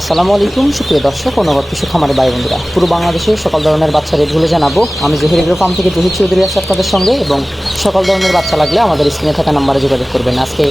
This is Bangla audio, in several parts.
আসসালামু আলাইকুম, সুপ্রিয় দর্শক নগর কৃষক খামারে ভাই বন্ধুরা। পুরো বাংলাদেশে সকল ধরনের বাচ্চা রেটগুলো জানাব আমি জহির এগ্রো ফার্ম থেকে জহির চৌধুরী আছি আপনাদের সঙ্গে এবং সকল ধরনের বাচ্চা লাগলে আমাদের স্ক্রিনে থাকা নাম্বারে যোগাযোগ করবেন। আজকে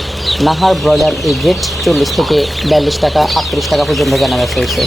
নাহার ব্রয়লার এই গ্রেড চল্লিশ থেকে বিয়াল্লিশ টাকা, আটত্রিশ টাকা পর্যন্ত কেনা বেচা হয়েছে।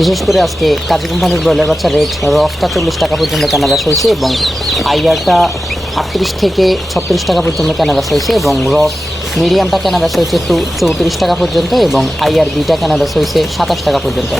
বিশেষ করে আজকে কাজী কোম্পানির ব্রয়লার বাচ্চা রেট রফটা চল্লিশ টাকা পর্যন্ত কেনা বেচা হয়েছে এবং আইয়ারটা আটত্রিশ থেকে ছত্রিশ টাকা পর্যন্ত কেনা বেচা হয়েছে এবং রস মিডিয়ামটা কেনা বেচা হয়েছে টু চৌত্রিশ টাকা পর্যন্ত এবং আইআর বিটা কেনা বেচা হয়েছে সাতাশ টাকা পর্যন্ত।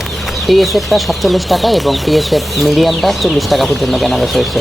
টিএসএফটা সাতচল্লিশ টাকা এবং টিএসএফ মিডিয়ামটা চল্লিশ টাকা পর্যন্ত কেনা বেচা হয়েছে।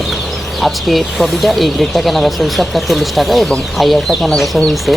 আজকে প্রবিটা এই গ্রেডটা কেনা বেচা হয়েছে আপনার চল্লিশ টাকা এবং আইআরটা কেনা বেচা হয়েছে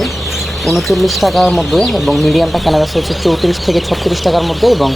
উনচল্লিশ টাকার মধ্যে এবং মিডিয়ামটা কেনা বেচা হয়েছে চৌত্রিশ থেকে ছত্রিশ টাকার মধ্যে এবং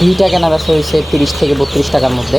ভিটা কেনা বেচা হয়েছে তিরিশ থেকে বত্রিশ টাকার মধ্যে।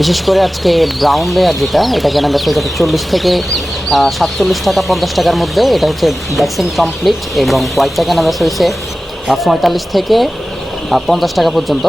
বিশেষ করে আজকে ব্রাউন লেয়ার যেটা এটা কেনা বেচা হয়েছে চল্লিশ থেকে সাতচল্লিশ টাকা, পঞ্চাশ টাকার মধ্যে, এটা হচ্ছে ভ্যাকসিন কমপ্লিট এবং হোয়াইটটা কেনা বেচা হয়েছে পঁয়তাল্লিশ থেকে পঞ্চাশ টাকা পর্যন্ত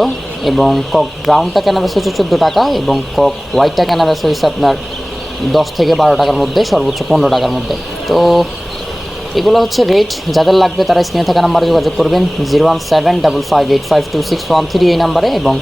এবং কক ব্রাউনটা কেনা বেচা হচ্ছে চোদ্দ টাকা এবং কক হোয়াইটটা কেনা বেচা হয়েছে আপনার দশ থেকে বারো টাকার মধ্যে, সর্বোচ্চ পনেরো টাকার মধ্যে। তো এগুলো হচ্ছে রেট যাদের লাগবে তারা স্ক্রিনে থাকা নাম্বারে যোগাযোগ করবেন zero one seven double five eight five two six one three এই নাম্বারে এবং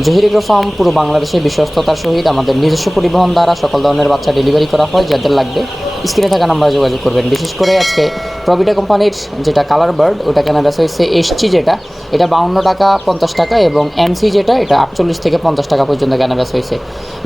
জহিরিগ্রো ফার্ম পুরো বাংলাদেশে বিশ্বস্ততার সহিত আমাদের নিজস্ব পরিবহন দ্বারা সকল ধরনের বাচ্চা ডেলিভারি করা হয়, যাদের লাগবে। স্ক্রিনে থাকা নাম্বারে যোগাযোগ করবেন। বিশেষ করে আজকে প্রভিটা কোম্পানির যেটা কালার বার্ড ওটা কেনা বেচা হয়েছে এসটি যেটা। এটা বাউন্ন টাকা পঞ্চাশ টাকা এবং এমসি যেটা, এটা আটচল্লিশ থেকে পঞ্চাশ টাকা পর্যন্ত কেনা বেচা হয়েছে।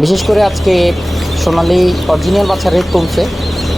বিশেষ করে আজকে সোনালি অরিজিনাল বাচ্চার রেট কমছে।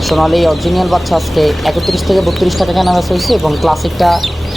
সোনালি অরিজিনাল বাচ্চা আজকে একত্রিশ থেকে বত্রিশ টাকা কেনা বেচা হয়েছে এবং ক্লাসিকটা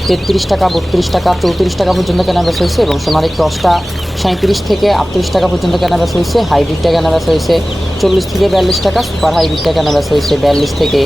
তেত্রিশ টাকা, বত্রিশ টাকা, চৌত্রিশ টাকা পর্যন্ত কেনা বেচা হয়েছে এবং সোনালি ক্রসটা সাঁত্রিশ থেকে আটত্রিশ টাকা পর্যন্ত কেনা বেচা হয়েছে হাইব্রিডটা কেনা বেচা হয়েছে চল্লিশ থেকে বিয়াল্লিশ টাকা, সুপার হাইব্রিডটা কেনা বেচা হয়েছে বিয়াল্লিশ থেকে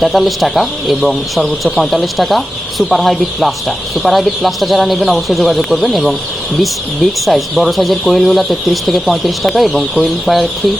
তেতাল্লিশ টাকা এবং সর্বোচ্চ পঁয়তাল্লিশ টাকা সুপার হাইব্রিড প্লাসটা। সুপার হাইব্রিড প্লাসটা যারা নেবেন অবশ্যই যোগাযোগ করবেন এবং বিশ, বিগ সাইজ, বড় সাইজের কোয়েলগুলো তেত্রিশ থেকে পঁয়ত্রিশ টাকা এবং কোয়েল পাখি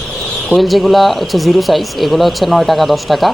কোয়েল যেগুলো হচ্ছে জিরো সাইজ, এগুলো হচ্ছে নয় টাকা দশ টাকা।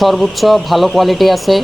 সর্বোচ্চ ভালো কোয়ালিটি আছে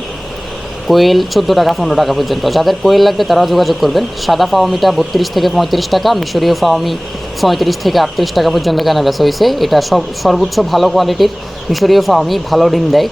কোয়েল চোদ্দ টাকা, পনেরো টাকা পর্যন্ত। যাদের কোয়েল লাগবে তারাও যোগাযোগ করবেন। সাদা ফাওয়ামিটা বত্রিশ থেকে পঁয়ত্রিশ টাকা, মিশরীয় ফাওয়ামি পঁয়ত্রিশ থেকে আটত্রিশ টাকা পর্যন্ত কেনা বেচা হয়েছে। এটা সব, সর্বোচ্চ ভালো কোয়ালিটির মিশরীয় ফাওয়ামি, ভালো ডিম দেয়।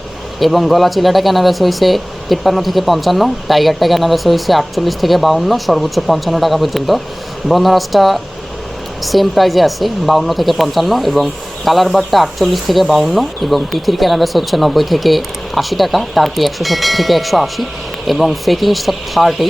এবং গলা চিলাটা কেনা বেচা হয়েছে তিপ্পান্ন থেকে পঞ্চান্ন টাইগারটা কেনা বেচা হয়েছে আটচল্লিশ থেকে বাউন্ন, সর্বোচ্চ পঞ্চান্ন টাকা পর্যন্ত। বন্ধরাজটা সেম প্রাইজে আছে, বাউন্ন থেকে পঞ্চান্ন এবং কালার বারটা আটচল্লিশ থেকে বাউন্ন এবং পিথির কেনাবেচা হচ্ছে নব্বই থেকে আশি টাকা, টার্কি একশো সত্তর থেকে একশো আশি এবং ফেকিং থার্টি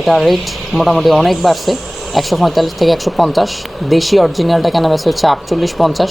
এটা রেট মোটামুটি অনেক বাড়ছে, একশো পঁয়তাল্লিশ থেকে একশো পঞ্চাশ। দেশি অরিজিনালটা কেনাবেচা হচ্ছে আটচল্লিশ পঞ্চাশ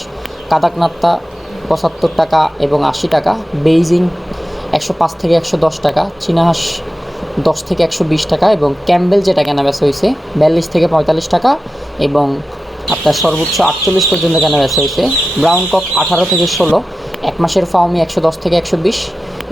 কাদাকনাত্তা পঁচাত্তর টাকা এবং আশি টাকা, বেইজিং একশো পাঁচ থেকে একশো দশ টাকা, চীনাহাঁস দশ থেকে একশো বিশ টাকা এবং ক্যাম্বেল যেটা বেচা হয়েছে, বিয়াল্লিশ থেকে পঁয়তাল্লিশ টাকা এবং আপনার সর্বোচ্চ আটচল্লিশ পর্যন্ত কেনা বেচা হয়েছে। ব্রাউন কক আঠারো থেকে ষোলো, এক মাসের ফাউমি একশো দশ থেকে একশো বিশ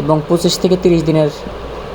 এবং পঁচিশ থেকে তিরিশ দিনের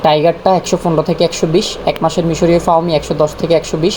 টাইগারটা একশো পনেরো থেকে একশো বিশ, এক মাসের মিশরীয় ফাউমি একশো দশ থেকে একশো বিশ,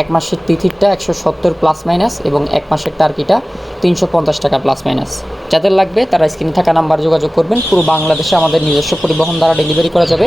এক মাসের তিথিরটা একশো সত্তর প্লাস মাইনাস এবং এক মাসের টার্কিটা তিনশো পঞ্চাশ টাকা প্লাস মাইনাস যাদের লাগবে তারা স্ক্রিনে থাকা নাম্বার যোগাযোগ করবেন। পুরো বাংলাদেশে আমাদের নিজস্ব পরিবহন দ্বারা ডেলিভারি করা যাবে।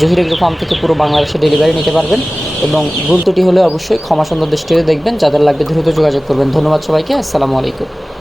জহির এগ্রো ফার্ম থেকে পুরো বাংলাদেশে ডেলিভারি নিতে পারবেন এবং ভুল হলে অবশ্যই ক্ষমা সুন্দর দৃষ্টিতে দেখবেন। যাদের লাগবে দ্রুত যোগাযোগ করবেন। ধন্যবাদ সবাইকে। আসসালামু আলাইকুম।